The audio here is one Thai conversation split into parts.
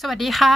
สวัสดีค่ะ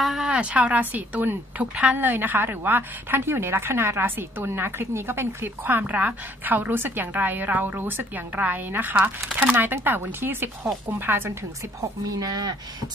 ชาวราศีตุลทุกท่านเลยนะคะ หรือว่าท่านที่อยู่ในลัคนาราศีตุลนะ คลิปนี้ก็เป็นคลิปความรัก เขารู้สึกอย่างไร เรารู้สึกอย่างไรนะคะทำนายตั้งแต่วันที่ 16 กุมภาจนถึง 16 มีนา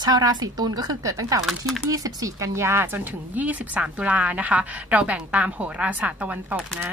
ชาวราศีตุลก็คือเกิดตั้งแต่วันที่ 24 กันยาจนถึง 23 ตุลานะคะ เราแบ่งตามโหราศาสตร์ตะวันตกนะ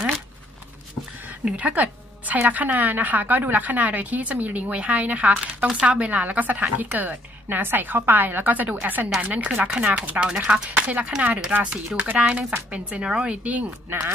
หรือถ้าเกิด ใช้ลัคนานะคะ ก็ดูลัคนาโดยที่จะมีลิงก์ไว้ให้นะคะ ต้องทราบเวลาแล้วก็สถานที่เกิดนะใส่เข้าไปแล้วก็จะดู ascendant นั่นคือลัคนาของเรานะคะ ใช้ลัคนาหรือราศีดูก็ได้เนื่องจากเป็น general reading นะ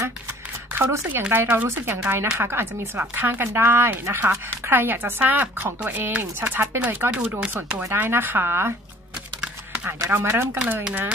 เขารู้สึกอย่างไรเรารู้สึกอย่างไรนะคะ ก็อาจจะมีสลับข้างกันได้นะคะ ใครอยากจะทราบของตัวเองชัดๆไปเลยก็ดูดวงส่วนตัวได้นะคะะเดี๋ยวเรามาเริ่มกันเลยนะ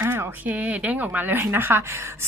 อ่าโอเค เด้งออกมาเลยนะคะ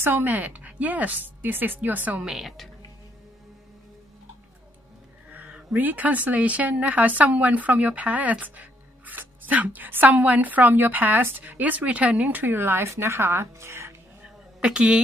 soulmate yes this is your soulmate reconciliation นะคะ someone from your past some, someone from your past is returning to your life นะคะตะกี้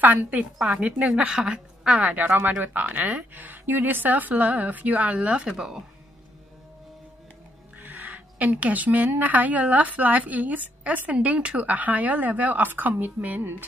ฟันติดปากนิดนึงนะคะ อ่า เดี๋ยวเรามาดูต่อนะ you deserve love you are lovable engagement นะคะ your love life is ascending to a higher level of commitment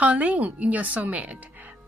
Calling in your soulmate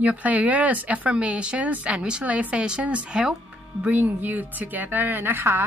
your prayers affirmations and visualizations help bring you together นะคะ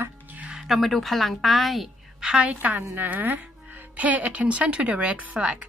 เรามาดูพลังใต้ไพ่กันนะ pay attention to the red flag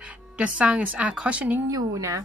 the signs are cautioning you นะ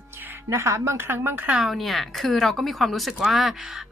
นะคะบางครั้งบางคราวเนี่ย คือเราก็มีความรู้สึกว่า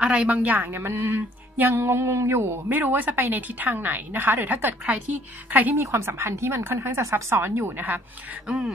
อะไรบางอย่างเนี่ยมันยังงงๆอยู่ ไม่รู้ว่าจะไปในทิศทางไหนนะคะ หรือถ้าเกิดใครที่ใครที่มีความสัมพันธ์ที่มันค่อนข้างจะซับซ้อนอยู่นะคะ อืม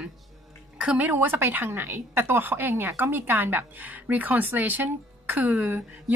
คือไม่รู้ว่าจะไปทางไหน แต่ตัวเขาเองเนี่ยก็มีการแบบ reconciliation คือ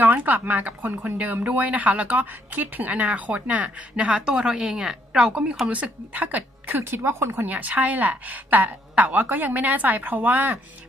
ย้อนกลับมากับคนคนเดิมด้วยนะคะ แล้วก็คิดถึงอนาคตน่ะนะคะ ตัวเราเองอะเราก็มีความรู้สึกถ้าเกิดคือคิดว่าคนคนนี้ใช่แหละ แต่แต่ว่าก็ยังไม่แน่ใจเพราะว่า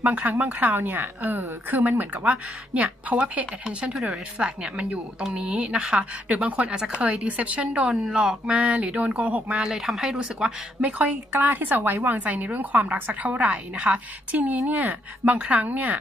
บางครั้งบางคราวเนี่ยเออคือมันเหมือนกับว่าเนี่ยเพราะว่า pay attention to the red flag เนี่ยมันอยู่ตรงนี้นะคะ หรือบางคนอาจจะเคย deception โดนหลอกมา หรือโดนโกหกมาเลยทำให้รู้สึกว่าไม่ค่อยกล้าที่จะไว้วางใจในเรื่องความรักสักเท่าไหร่นะคะ ทีนี้เนี่ยบางครั้งเนี่ย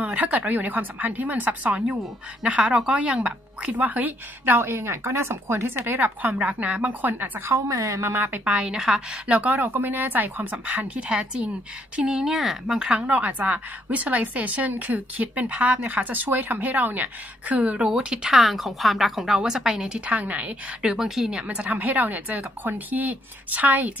ถ้าเกิดเราอยู่ในความสัมพันธ์ที่มันซับซ้อนอยู่นะคะ เราก็ยังแบบ คิดว่าเฮ้ยเราเองอะก็น่าสมควรที่จะได้รับความรักนะ บางคนอาจจะเข้ามามามาไปไปนะคะ แล้วก็เราก็ไม่แน่ใจความสัมพันธ์ที่แท้จริง ทีนี้เนี่ยบางครั้งเราอาจจะ visualization คือคิดเป็นภาพนะคะ จะช่วยทำให้เราเนี่ยคือรู้ทิศทางของความรักของเราว่าจะไปในทิศทางไหน หรือบางทีเนี่ยมันจะทำให้เราเนี่ยเจอกับคนที่ใช่จ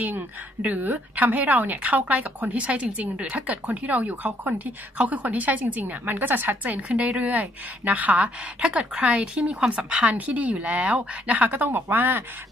ริง ๆ หรือทำให้เราเนี่ยเข้าใกล้กับคนที่ใช่จริง ๆ หรือถ้าเกิดคนที่เราอยู่เขาคนที่เขาคือคนที่ใช่จริงๆเนี่ยมันก็จะชัดเจนขึ้นเรื่อยๆนะคะ ถ้าเกิดใครที่มีความสัมพันธ์ที่ดีอยู่แล้วนะคะ ก็ต้องบอกว่า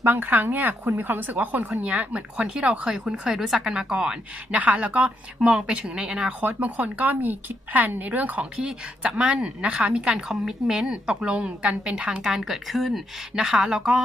บางครั้งเนี่ยคุณมีความรู้สึกว่าคนคนนี้เหมือนคนที่เราเคยคุ้นเคยรู้จักกันมาก่อนนะคะ แล้วก็มองไปถึงในอนาคต บางคนก็มีคิดแพลนในเรื่องของที่จะมั่นนะคะ มีการคอมมิชเมนต์ตกลงกันเป็นทางการเกิดขึ้นนะคะ แล้วก็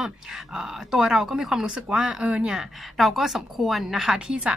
ตัวเราก็มีความรู้สึกว่าเออเนี่ยเราก็สมควรนะคะที่จะ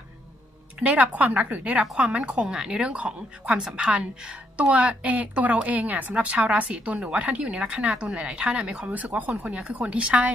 ได้รับความรักหรือได้รับความมั่นคงอะในเรื่องของความสัมพันธ์ ตัวเอตัวเราเองอะสำหรับชาวราศีตุลหรือว่าท่านที่อยู่ในลัคนาตุลหลาย ๆ ท่านอะมีความรู้สึกว่าคนคนนี้คือคนที่ใช่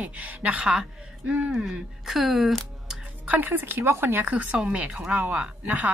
นะคะ อืมคือ ค่อนข้างจะคิดว่าคนนี้คือโซเมตของเราอะนะคะ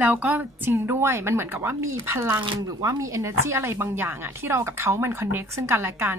แล้วก็จริงด้วยมันเหมือนกับว่ามีพลังหรือว่ามี energy อะไรบางอย่างอะที่เรากับเขามันคอนเน็กซึ่งกันและกัน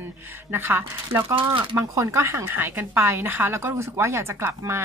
นะคะ แล้วก็บางคนก็ห่างหายกันไปนะคะ แล้วก็รู้สึกว่าอยากจะกลับมา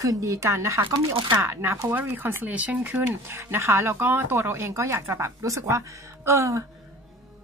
คืนดีกันนะคะ ก็มีโอกาสนะ เพราะว่า reconciliation ขึ้นนะคะ แล้วก็ตัวเราเองก็อยากจะแบบรู้สึกว่า เออ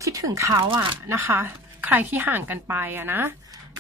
คิดถึงเขาอะนะคะ ใครที่ห่างกันไปอะนะ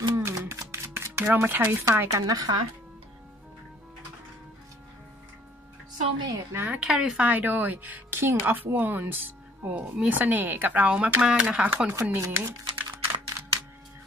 อืม เดี๋ยวเรามา clarify กันนะคะ soulmate นะ Carify โดย king of wands โอ้ มีเสน่ห์กับเรามาก ๆ นะคะ คนคนนี้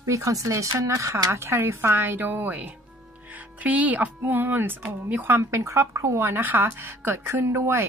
reconciliation นะคะ Carify โดย three of wands โอ้ มีความเป็นครอบครัวนะคะ เกิดขึ้นด้วย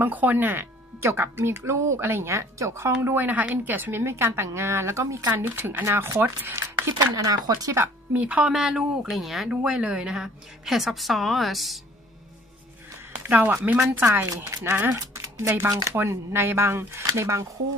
บางคนเนี่ยเกี่ยวกับมีลูกอะไรอย่างเงี้ย เกี่ยวข้องด้วยนะคะ engagement มีการแต่งงาน แล้วก็มีการนึกถึงอนาคต ที่เป็นอนาคตที่แบบมีพ่อแม่ลูกอะไรอย่างเงี้ยด้วยเลยนะคะ page of swords เราอะไม่มั่นใจนะ ในบางคนในบางในบางคู่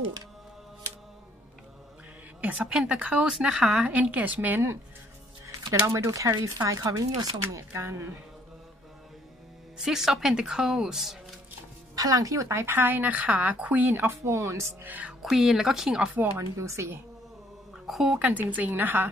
Ace of Pentacles นะคะ engagement เดี๋ยวเรามาดู clarify covering your soulmate กัน Six of Pentacles พลังที่อยู่ใต้ไพ่นะคะ Queen of Wands Queen แล้วก็ King of Wands ดูสิ คู่กันจริง ๆ นะคะ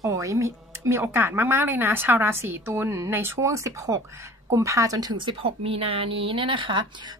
โอ้ยมีมีโอกาสมาก ๆ เลยนะ ชาวราศีตุลในช่วง 16 กุมภาจนถึง 16 มีนานี้เนี่ยนะคะ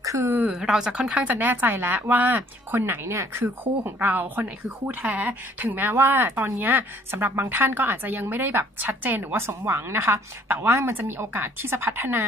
คือเราจะค่อนข้างจะแน่ใจแล้วว่าคนไหนเนี่ยคือคู่ของเรา คนไหนคือคู่แท้ ถึงแม้ว่าตอนนี้สำหรับบางท่านก็อาจจะยังไม่ได้แบบชัดเจนหรือว่าสมหวังนะคะ แต่ว่ามันจะมีโอกาสที่จะพัฒนา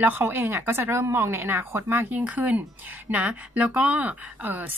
แล้วเขาเองอะก็จะเริ่มมองในอนาคตมากยิ่งขึ้นนะ แล้วก็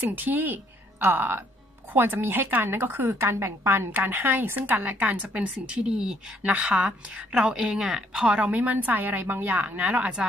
สิ่งที่ ควรจะมีให้กันนั่นก็คือการแบ่งปันการให้ซึ่งกันและกันจะเป็นสิ่งที่ดีนะคะ เราเองอะ่ะพอเราไม่มั่นใจอะไรบางอย่างนะ เราอาจจะ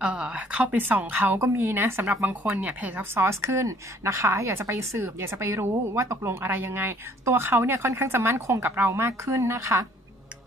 เเข้าไปส่องเขาก็มีนะสำหรับบางคนเนี่ยเพจซับซอนขึ้นนะคะ อยากจะไปสืบ อยากจะไปรู้ว่าตกลงอะไรยังไง ตัวเขาเนี่ยค่อนข้างจะมั่นคงกับเรามากขึ้นนะคะ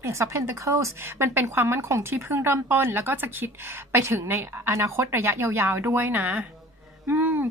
อย่าง of Pentacles มันเป็นความมั่นคงที่เพิ่งเริ่มต้น แล้วก็จะคิดไปถึงในอนาคตระยะยาวๆด้วยนะ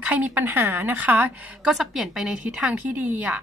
ใครมีปัญหานะคะ ก็จะเปลี่ยนไปในทิศทางที่ดีอะ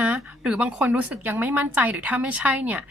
นะหรือบางคนรู้สึกยังไม่มั่นใจหรือถ้าไม่ใช่เนี่ย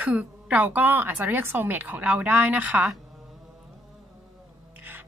คือเราก็อาจจะเรียกโซเมตของเราได้นะคะ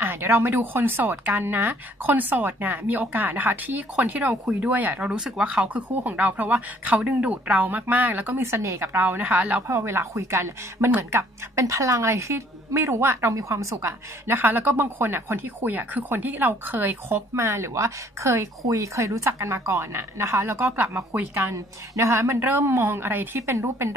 อ่าเดี๋ยวเรามาดูคนโสดกันนะ คนโสดเนี่ยมีโอกาสนะคะ ที่คนที่เราคุยด้วยอะเรารู้สึกว่าเขาคือคู่ของเรา เพราะว่าเขาดึงดูดเรามากๆ แล้วก็มีเสน่ห์กับเรานะคะ แล้วพอเวลาคุยกัน มันเหมือนกับเป็นพลังอะไรที่ไม่รู้ว่าเรามีความสุขอะนะคะ แล้วก็บางคนอะคนที่คุยอะคือคนที่เราเคยคบมาหรือว่าเคยคุยเคยรู้จักกันมาก่อนอะนะคะ แล้วก็กลับมาคุยกันนะคะ มันเริ่มมองอะไรที่เป็นรูปเป็น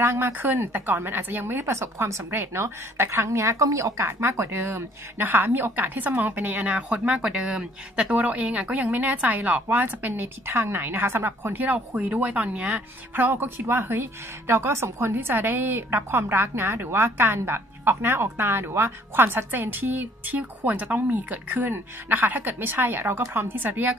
ร่างมากขึ้น แต่ก่อนมันอาจจะยังไม่ประสบความสำเร็จเนาะแต่ครั้งนี้ก็มีโอกาสมากกว่าเดิมนะคะ มีโอกาสที่จะมองไปในอนาคตมากกว่าเดิม แต่ตัวเราเองอะก็ยังไม่แน่ใจหรอกว่าจะเป็นในทิศทางไหนนะคะสำหรับคนที่เราคุยด้วยตอนนี้เพราะเราก็คิดว่าเฮ้ยเราก็สมควรที่จะได้รับความรักนะ หรือว่าการแบบออกหน้าออกตาหรือว่าความชัดเจนที่ที่ควรจะต้องมีเกิดขึ้นนะคะ ถ้าเกิดไม่ใช่เราก็พร้อมที่จะเรียก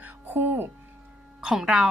คู่ของเรา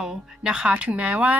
นะคะ ถึงแม้ว่า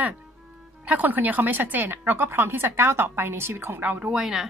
ถ้าคนคนนี้เขาไม่ชัดเจนเราก็พร้อมที่จะก้าวต่อไปในชีวิตของเราด้วยนะ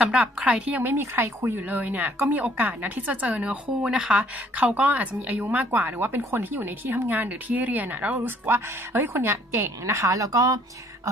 สำหรับใครที่ยังไม่มีใครคุยอยู่เลยเนี่ย ก็มีโอกาสนะที่จะเจอเนื้อคู่นะคะ เขาก็อาจจะมีอายุมากกว่า หรือว่าเป็นคนที่อยู่ในที่ทำงานหรือที่เรียนอะแล้วเรารู้สึกว่าเฮ้ยคนนี้เก่งนะคะ แล้วก็เ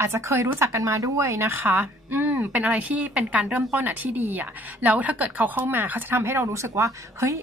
อาจจะเคยรู้จักกันมาด้วยนะคะ อืม เป็นอะไรที่เป็นการเริ่มต้นอะที่ดีอะแล้วถ้าเกิดเขาเข้ามาเขาจะทำให้เรารู้สึกว่า เฮ้ย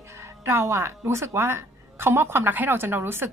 เราอะรู้สึกว่าเขามอบความรักให้เราจนเรารู้สึก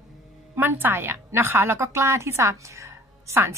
มั่นใจอะนะคะ แล้วก็กล้าที่จะสาร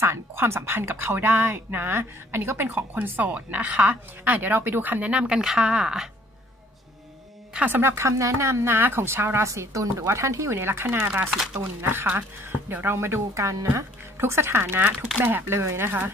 สารความสัมพันธ์กับเขาได้นะ อันนี้ก็เป็นของคนโสดนะคะ อะเดี๋ยวเราไปดูคำแนะนำกันค่ะ ค่ะสำหรับคำแนะนำนะของชาวราศีตุลหรือว่าท่านที่อยู่ในลัคนาราศีตุลนะคะ เดี๋ยวเรามาดูกันนะ ทุกสถานะทุกแบบเลยนะคะ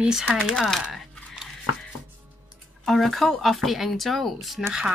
มีใช้เอ่อ Oracle of the Angels นะคะ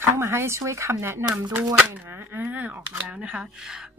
เข้ามาให้ช่วยคำแนะนำด้วยนะอ่าออกมาแล้วนะคะ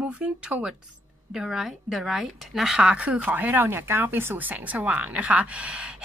moving towards the right the right นะคะ คือขอให้เราเนี่ยก้าวไปสู่แสงสว่างนะคะ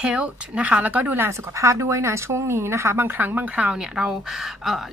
health นะคะ แล้วก็ดูแลสุขภาพด้วยนะ ช่วงนี้นะคะ บางครั้งบางคราวเนี่ยเรา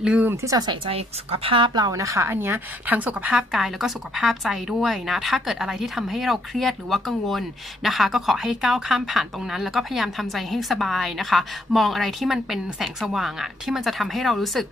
เลืมที่จะใส่ใจสุขภาพเรานะคะ อันนี้ทั้งสุขภาพกายแล้วก็สุขภาพใจด้วยนะ ถ้าเกิดอะไรที่ทำให้เราเครียดหรือว่ากังวลนะคะ ก็ขอให้ก้าวข้ามผ่านตรงนั้น แล้วก็พยายามทำใจให้สบายนะคะ มองอะไรที่มันเป็นแสงสว่างอะที่มันจะทำให้เรารู้สึก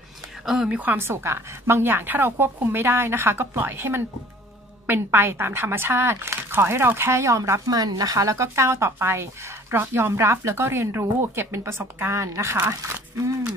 เออ มีความสุขอะบางอย่างถ้าเราควบคุมไม่ได้นะคะ ก็ปล่อยให้มัน เป็นไปตามธรรมชาติ ขอให้เราแค่ยอมรับมันนะคะ แล้วก็ก้าวต่อไปยอมรับแล้วก็เรียนรู้เก็บเป็นประสบการณ์นะคะ อืม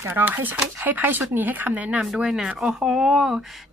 เดี๋ยวเราให้ให้ไพ่ชุดนี้ให้คำแนะนำด้วยนะ โอ้โห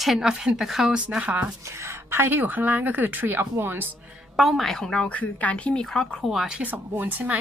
Ten of Pentacles นะคะ ไพ่ที่อยู่ข้างล่างก็คือ three of Wands เป้าหมายของเราคือการที่มีครอบครัวที่สมบูรณ์ใช่ไหม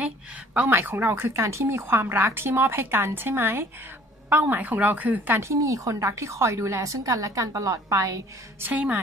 เป้าหมายของเราคือการที่มีความรักที่มอบให้กันใช่ไหม เป้าหมายของเราคือการที่มีคนรักที่คอยดูแล ซึ่งกันและกันตลอดไป ใช่ไหม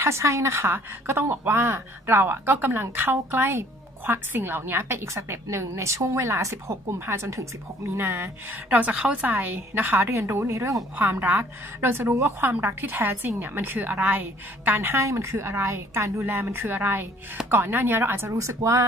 ถ้าใช่นะคะ ก็ต้องบอกว่าเราอะก็กำลังเข้าใกล้สิ่งเหล่านี้เป็นอีกสเต็ปหนึ่งในช่วงเวลา 16 กุมภาจนถึง 16 มีนา เราจะเข้าใจนะคะ เรียนรู้ในเรื่องของความรัก เราจะรู้ว่าความรักที่แท้จริงเนี่ยมันคืออะไร การให้มันคืออะไร การดูแลมันคืออะไร ก่อนหน้านี้เราอาจจะรู้สึกว่า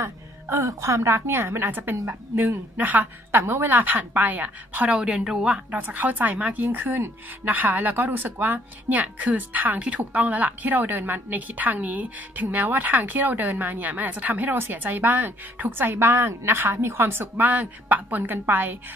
เออความรักเนี่ยมันอาจจะเป็นแบบหนึ่งนะคะ แต่เมื่อเวลาผ่านไปอะพอเราเรียนรู้อะเราจะเข้าใจมากยิ่งขึ้นนะคะ แล้วก็รู้สึกว่าเนี่ยคือทางที่ถูกต้องแล้วล่ะที่เราเดินมาในทิศทางนี้ ถึงแม้ว่าทางที่เราเดินมาเนี่ยมันอาจจะทำให้เราเสียใจบ้าง ทุกใจบ้างนะคะ มีความสุขบ้างปะปนกันไป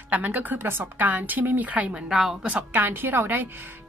แต่มันก็คือประสบการณ์ที่ไม่มีใครเหมือนเรา ประสบการณ์ที่เราได้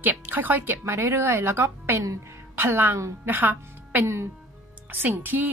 เก็บค่อยๆ เก็บมาเรื่อยๆ แล้วก็เป็นพลังนะคะ เป็นสิ่งที่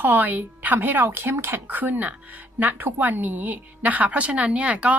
คอยทำให้เราเข้มแข็งขึ้นน่ะณนะทุกวันนี้นะคะ เพราะฉะนั้นเนี่ยก็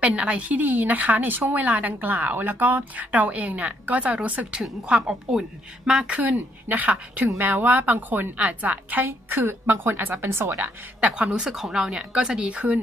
เป็นอะไรที่ดีนะคะในช่วงเวลาดังกล่าว แล้วก็เราเองเนี่ยก็จะรู้สึกถึงความอบอุ่นมากขึ้นนะคะ ถึงแม้ว่าบางคนอาจจะแค่คือบางคนอาจจะเป็นโสดอะแต่ความรู้สึกของเราเนี่ยก็จะดีขึ้น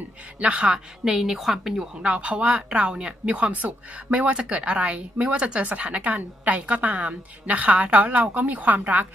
นะคะในในความเป็นอยู่ของเรา เพราะว่าเราเนี่ยมีความสุขไม่ว่าจะเกิดอะไร ไม่ว่าจะเจอสถานการณ์ใดก็ตามนะคะ แล้วเราก็มีความรัก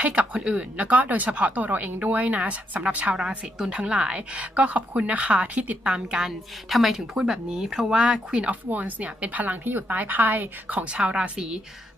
ให้กับคนอื่น แล้วก็โดยเฉพาะตัวเราเองด้วยนะสำหรับชาวราศีตุลทั้งหลาย ก็ขอบคุณนะคะที่ติดตามกันทำไมถึงพูดแบบนี้ เพราะว่า Queen of Wands เนี่ยเป็นพลังที่อยู่ใต้ไพ่ของชาวราศี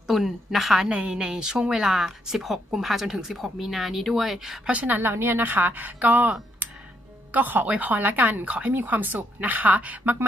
ตุลนะคะในในช่วงเวลา 16 กุมภาจนถึง 16 มีนานี้ด้วย เพราะฉะนั้นเราเนี่ยนะคะก็ ก็ขออวยพรละกัน ขอให้มีความสุขนะคะ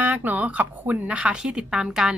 มาก ๆ เนาะขอบคุณนะคะที่ติดตามกัน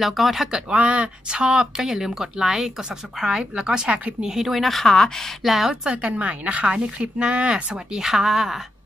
แล้วก็ถ้าเกิดว่าชอบก็อย่าลืมกดไลค์กด subscribe แล้วก็แชร์คลิปนี้ให้ด้วยนะคะ แล้วเจอกันใหม่นะคะในคลิปหน้า สวัสดีค่ะ